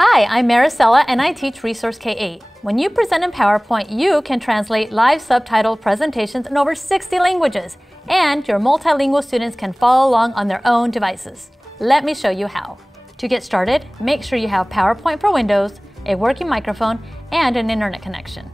Hi, I'm Maricela and I teach Resource K-8. When you present in PowerPoint, you can translate live subtitled presentations in over 60 languages, and your multilingual students can follow along on their own devices. Let me show you how. To get started, make sure you have PowerPoint for Windows, a working microphone, and an internet connection.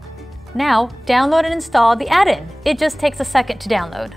Now, download and install the add-in. It just takes a second to download.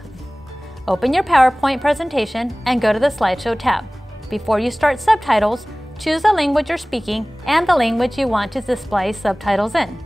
Open your PowerPoint presentation and go to the Slideshow tab. Before you start subtitles, choose the language you're speaking and the language you want to display subtitles in.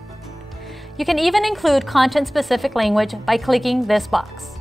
You can even include content-specific language by clicking this box.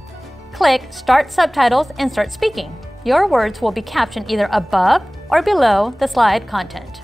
Click Start Subtitles and start speaking. Your words will be captioned either above or below the slide content.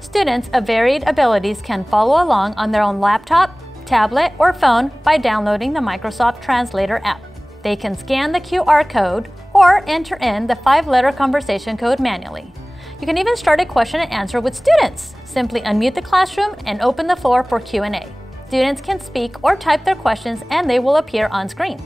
Students of varied abilities can follow along on their own laptop, tablet, or phone by downloading the Microsoft Translator app. They can scan the QR code or enter in the five-letter conversation code manually. You can even start a question and answer with students. Simply unmute the classroom and open the floor for Q&A. Students can speak or type their questions and they will appear on screen.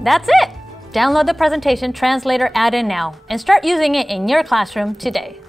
That's it! Download the presentation translator add-in now and start using it in your classroom today.